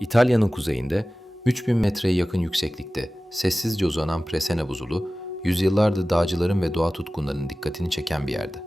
İtalya'nın kuzeyinde 3000 metreye yakın yükseklikte sessizce uzanan Presene buzulu, yüzyıllardır dağcıların ve doğa tutkunlarının dikkatini çeken bir yerdi.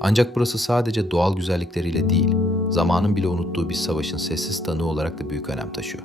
Ancak burası sadece doğal güzellikleriyle değil, zamanın bile unuttuğu bir savaşın sessiz tanığı olarak da büyük önem taşıyor.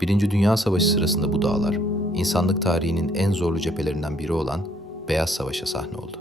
Birinci Dünya Savaşı sırasında bu dağlar, insanlık tarihinin en zorlu cephelerinden biri olan Beyaz Savaş'a sahne oldu.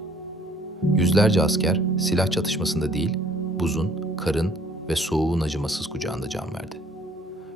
Yüzlerce asker silah çatışmasında değil, buzun, karın ve soğuğun acımasız kucağında can verdi.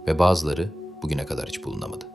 Ve bazıları bugüne kadar hiç bulunamadı.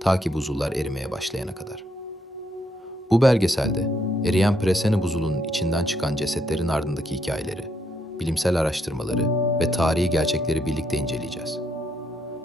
Ta ki buzullar erimeye başlayana kadar. Bu belgeselde eriyen Presene buzulunun içinden çıkan cesetlerin ardındaki hikayeleri, bilimsel araştırmaları ve tarihi gerçekleri birlikte inceleyeceğiz.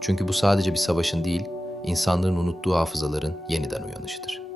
Çünkü bu sadece bir savaşın değil, insanlığın unuttuğu hafızaların yeniden uyanışıdır.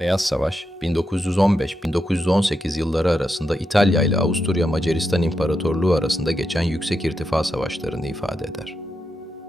Beyaz Savaş, 1915-1918 yılları arasında İtalya ile Avusturya Macaristan İmparatorluğu arasında geçen yüksek irtifa savaşlarını ifade eder.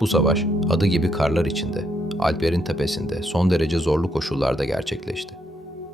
Bu savaş, adı gibi karlar içinde, Alplerin tepesinde son derece zorlu koşullarda gerçekleşti.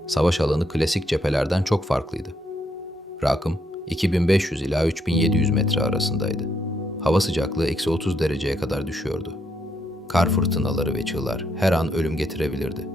Savaş alanı klasik cephelerden çok farklıydı. Rakım, 2500 ila 3700 metre arasındaydı. Hava sıcaklığı eksi 30 dereceye kadar düşüyordu. Kar fırtınaları ve çığlar her an ölüm getirebilirdi.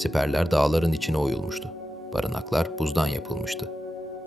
Siperler dağların içine oyulmuştu. Barınaklar buzdan yapılmıştı.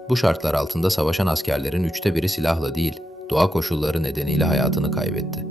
Bu şartlar altında savaşan askerlerin üçte biri silahla değil, doğa koşulları nedeniyle hayatını kaybetti.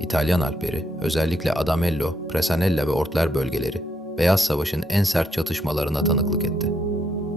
İtalyan Alpleri, özellikle Adamello, Presanella ve Ortler bölgeleri, Beyaz Savaş'ın en sert çatışmalarına tanıklık etti.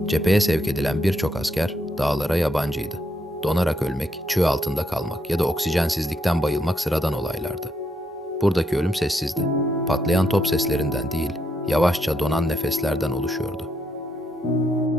Cepheye sevk edilen birçok asker dağlara yabancıydı. Donarak ölmek, çığ altında kalmak ya da oksijensizlikten bayılmak sıradan olaylardı. Buradaki ölüm sessizdi. Patlayan top seslerinden değil, yavaşça donan nefeslerden oluşuyordu.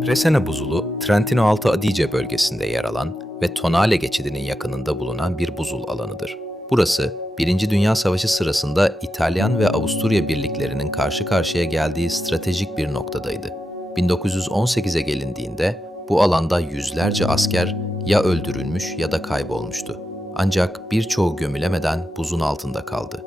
Resena buzulu, Trentino Alto Adige bölgesinde yer alan ve Tonale geçidinin yakınında bulunan bir buzul alanıdır. Burası, Birinci Dünya Savaşı sırasında İtalyan ve Avusturya birliklerinin karşı karşıya geldiği stratejik bir noktadaydı. 1918'e gelindiğinde bu alanda yüzlerce asker ya öldürülmüş ya da kaybolmuştu. Ancak birçoğu gömülemeden buzun altında kaldı.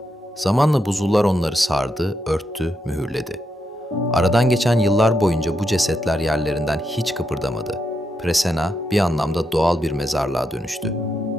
Zamanla buzullar onları sardı, örttü, mühürledi. Aradan geçen yıllar boyunca bu cesetler yerlerinden hiç kıpırdamadı. Presena bir anlamda doğal bir mezarlığa dönüştü.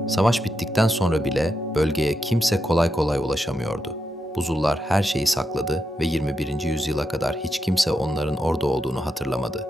Savaş bittikten sonra bile bölgeye kimse kolay kolay ulaşamıyordu. Buzullar her şeyi sakladı ve 21. yüzyıla kadar hiç kimse onların orada olduğunu hatırlamadı.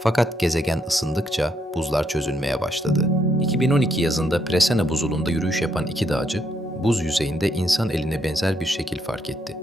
Fakat gezegen ısındıkça buzlar çözülmeye başladı. 2012 yazında Presena buzulunda yürüyüş yapan iki dağcı, buz yüzeyinde insan eline benzer bir şekil fark etti.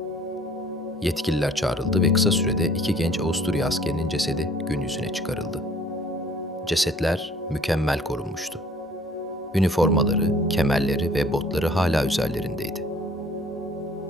Yetkililer çağrıldı ve kısa sürede iki genç Avusturya askerinin cesedi gün yüzüne çıkarıldı. Cesetler mükemmel korunmuştu. Üniformaları, kemerleri ve botları hala üzerlerindeydi.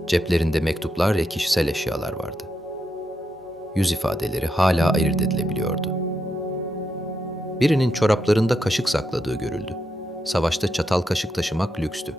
Ceplerinde mektuplar ve kişisel eşyalar vardı. Yüz ifadeleri hala ayırt edilebiliyordu. Birinin çoraplarında kaşık sakladığı görüldü. Savaşta çatal kaşık taşımak lükstü.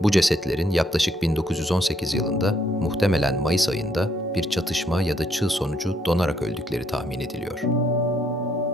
Bu cesetlerin yaklaşık 1918 yılında muhtemelen Mayıs ayında bir çatışma ya da çığ sonucu donarak öldükleri tahmin ediliyor.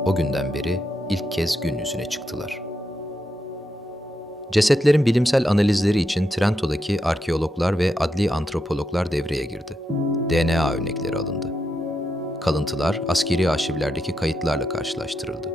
O günden beri ilk kez gün yüzüne çıktılar. Cesetlerin bilimsel analizleri için Trento'daki arkeologlar ve adli antropologlar devreye girdi. DNA örnekleri alındı. Kalıntılar askeri arşivlerdeki kayıtlarla karşılaştırıldı.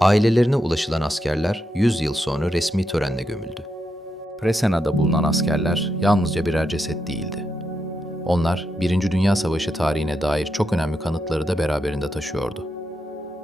Ailelerine ulaşılan askerler 100 yıl sonra resmi törenle gömüldü. Presena'da bulunan askerler yalnızca birer ceset değildi. Onlar, Birinci Dünya Savaşı tarihine dair çok önemli kanıtları da beraberinde taşıyordu.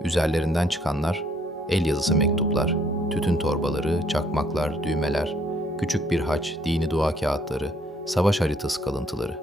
Üzerlerinden çıkanlar, el yazısı mektuplar, tütün torbaları, çakmaklar, düğmeler, küçük bir haç, dini dua kağıtları, savaş haritası kalıntıları.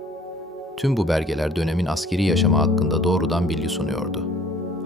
Tüm bu belgeler dönemin askeri yaşamı hakkında doğrudan bilgi sunuyordu.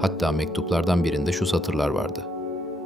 Hatta mektuplardan birinde şu satırlar vardı.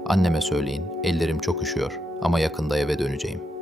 Anneme söyleyin, ellerim çok üşüyor ama yakında eve döneceğim.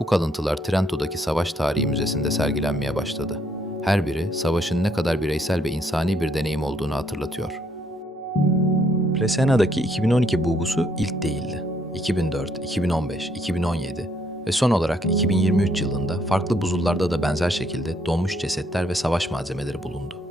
Bu kalıntılar Trento'daki Savaş Tarihi Müzesi'nde sergilenmeye başladı. Her biri savaşın ne kadar bireysel ve insani bir deneyim olduğunu hatırlatıyor. Presena'daki 2012 bulgusu ilk değildi. 2004, 2015, 2017 ve son olarak 2023 yılında farklı buzullarda da benzer şekilde donmuş cesetler ve savaş malzemeleri bulundu.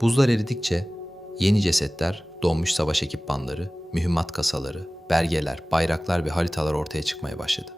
Buzlar eridikçe yeni cesetler, donmuş savaş ekipmanları, mühimmat kasaları, belgeler, bayraklar ve haritalar ortaya çıkmaya başladı.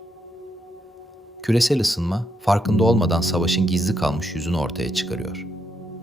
Küresel ısınma farkında olmadan savaşın gizli kalmış yüzünü ortaya çıkarıyor.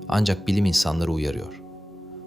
Ancak bilim insanları uyarıyor.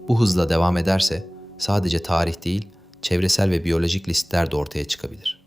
Bu hızla devam ederse sadece tarih değil, çevresel ve biyolojik listeler de ortaya çıkabilir.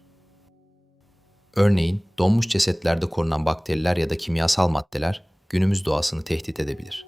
Örneğin donmuş cesetlerde korunan bakteriler ya da kimyasal maddeler günümüz doğasını tehdit edebilir.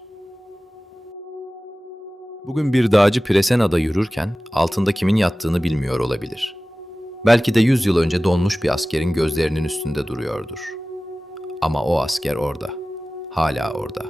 Bugün bir dağcı Presena'da yürürken altında kimin yattığını bilmiyor olabilir. Belki de 100 yıl önce donmuş bir askerin gözlerinin üstünde duruyordur. Ama o asker orada. Hala orada.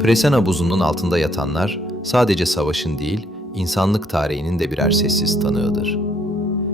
Presena buzunun altında yatanlar sadece savaşın değil, insanlık tarihinin de birer sessiz tanığıdır.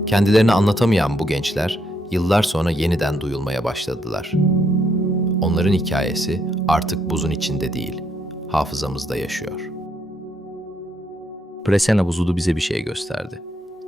Kendilerini anlatamayan bu gençler yıllar sonra yeniden duyulmaya başladılar. Onların hikayesi artık buzun içinde değil, hafızamızda yaşıyor. Presena buzudu bize bir şey gösterdi.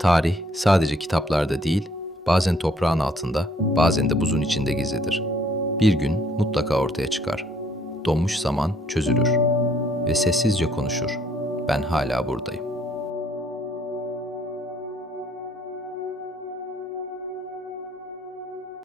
Tarih sadece kitaplarda değil, bazen toprağın altında, bazen de buzun içinde gizlidir. Bir gün mutlaka ortaya çıkar. Donmuş zaman çözülür ve sessizce konuşur. Ben hala buradayım.